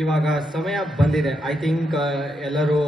ಇವಾಗ ಸಮಯ ಬಂದಿದೆ. ಐ ಥಿಂಕ್ ಎಲ್ಲರೂ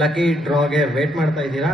ಲಕ್ಕಿ ಡ್ರಾಗೆ ವೇಟ್ ಮಾಡ್ತಾ ಇದ್ದೀರಾ.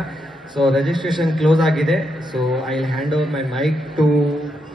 ಸೊ ರಿಜಿಸ್ಟ್ರೇಷನ್ ಕ್ಲೋಸ್ ಆಗಿದೆ. So I will hand over my mic to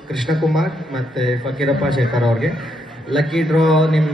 Krishnakumar ಮತ್ತು ಫಕೀರಪ್ಪ ಶೇಖರ್ ಅವ್ರಿಗೆ. ಲಕ್ಕಿ ಡ್ರಾ ನಿಮ್ಮ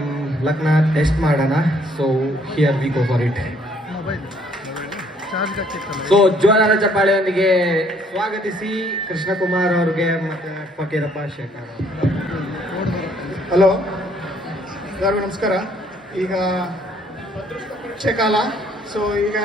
ಲಕ್ನ ಟೆಸ್ಟ್ ಮಾಡೋಣ. So here we go for it so ಜ್ವಾಲರ ಚಪ್ಪಾಳೆಯೊಂದಿಗೆ ಸ್ವಾಗತಿಸಿ ಕೃಷ್ಣಕುಮಾರ್ ಅವ್ರಿಗೆ ಮತ್ತು ಫಕೀರಪ್ಪ ಶೇಖರ್. ಹಲೋ ಎಲ್ಲರಿಗೂ ನಮಸ್ಕಾರ. ಈಗ ಪರೀಕ್ಷೆ ಕಾಲ ಸೊ ಈಗ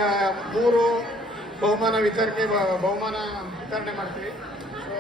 ಮೂರು ಬಹುಮಾನ ವಿತರಣೆ ಬಹುಮಾನ ವಿತರಣೆ ಮಾಡ್ತೀವಿ. ಸೊ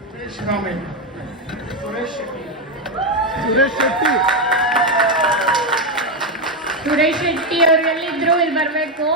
ಸುರೇಶ್ ರಾಮಯ್ಯ. ಸುರೇಶ್ ಶೆಟ್ಟಿ. ಸುರೇಶ್ ಶೆಟ್ಟಿ. ಸುರೇಶ್ ಶೆಟ್ಟಿ ಅವರು ಎಲ್ಲಿದ್ರು ಇಲ್ಲಿ ಬರಬೇಕು.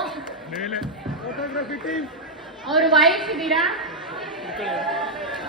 ಫೋಟೋಗ್ರಫಿ ಟೀಮ್ ಅವ್ರ ವೈಫ್ ಇದ್ದೀರಾ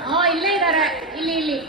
ಹಾ ಇಲ್ಲೇ ಇದ್ದಾರೆ ಇಲ್ಲಿ ಇಲ್ಲಿ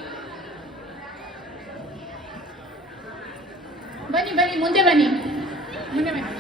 ಬನ್ನಿ ಬನ್ನಿ ಮುಂದೆ ಬನ್ನಿ ಮುಂದೆ ಬನ್ನಿ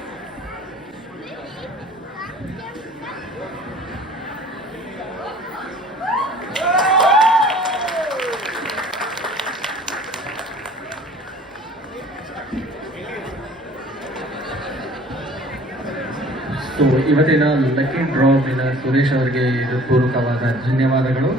ಸೊ ಇವತ್ತಿನ ಲಕ್ಕಿ ಡ್ರಾ ವಿನರ್ ಸುರೇಶ್ ಅವರಿಗೆ ಇದು ಪೂರಕವಾದ ಧನ್ಯವಾದಗಳು.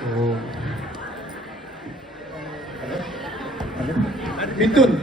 ಸೊ ಮಿಥುನ್.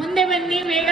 ಮುಂದೆ ಬನ್ನಿ ಬೇಗ.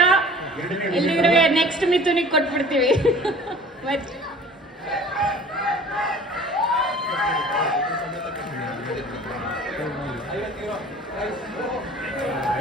ಎರಡನೇ ಎಲ್ಲಿದ್ರೆ ನೆಕ್ಸ್ಟ್ ಮಿಥುನಿಗೆ ಕೊಟ್ಬಿಡ್ತೀವಿ.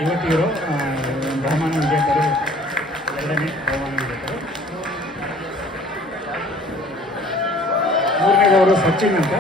ಐವತ್ತು ಯೂರೋ ಬಹುಮಾನ ವಿಜೇತರು, ಎರಡನೇ ಬಹುಮಾನ ವಿಜೇತರು. ಮೂರನೇದವರು ಸಚಿನ್ ಅಂತ.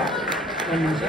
ಒಂದು ನಿಮಿಷ.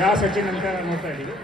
ಯಾವ ಸಚಿನ್ ಅಂತ ನೋಡ್ತಾ ಇದ್ದೀವಿ.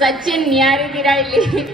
ಸಚಿನ್ ಯಾರಿದ್ದೀರಾ ಇಲ್ಲಿ?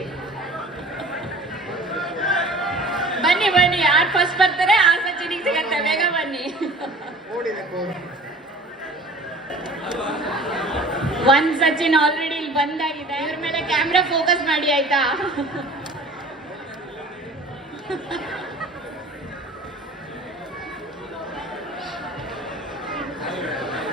ಒಂದ್ ಸಚಿನ್ ಆಲ್ರೆಡಿ ಇಲ್ಲಿ ಬಂದಾಗಿದೆ. ಇವ್ರ ಮೇಲೆ ಕ್ಯಾಮ್ರಾ ಫೋಕಸ್ ಮಾಡಿ ಆಯ್ತಾ?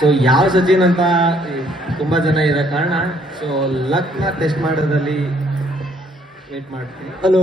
ಸೊ ಯಾವ ಸಚಿನ್ ಅಂತ ತುಂಬ ಜನ ಇರೋ ಕಾರಣ ಸೊ ಲಕ್ನ ಟೆಸ್ಟ್ ಮಾಡೋದ್ರಲ್ಲಿ ವೇಟ್ ಮಾಡ್ತೀನಿ. ಹಲೋ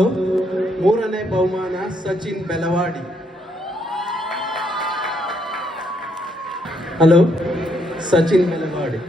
ಮೂರನೇ ಬಹುಮಾನ ಸಚಿನ್ ಬೆಲವಾಡಿ. ಹಲೋ ಸಚಿನ್ ಬೆಲವಾಡಿ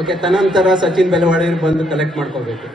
ಓಕೆ ತನಂತರ ಸಚಿನ್ ಬೆಲವಾಡಿ ಬಂದು ಕಲೆಕ್ಟ್ ಮಾಡ್ಕೋಬೇಕು.